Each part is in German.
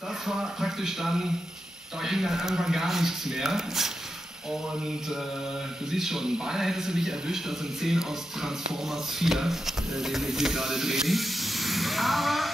Das war praktisch dann, da ging dann irgendwann gar nichts mehr. Und äh, du siehst schon, beinahe hättest du dich erwischt. Das sind 10 aus Transformers 4, äh, den wir hier gerade drehen. Aber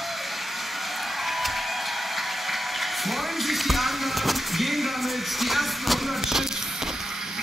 freuen sich die anderen, gehen damit die ersten 100 Schritt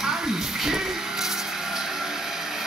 an Kim,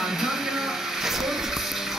an Tanja und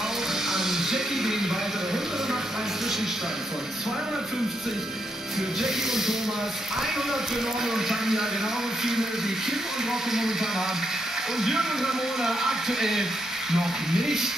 auch an Jackie gehen weiter. Runter macht ein Zwischenstand von 250 für Jackie und Thomas, 100 für Norman und Tanja, genauso viele wie Kim und Rocco momentan haben. Und Jürgen und Ramona aktuell noch nichts.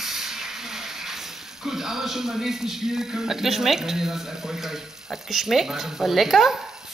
Gut, aber schon beim nächsten Spiel könnt Hat geschmeckt? ihr das erfolgreich Hat geschmeckt? War lecker?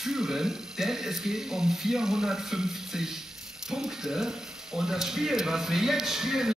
führen, denn es geht um 450 Punkte. Und das Spiel, was wir jetzt spielen,